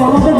영어가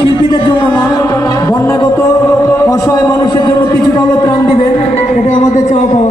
শিল্পীদের জন্য না, বন্যাগত অসহায় মানুষের জন্য কিছুটা হলেও ত্রাণ দিবেন এটা আমাদের চাওয়া পাওয়া।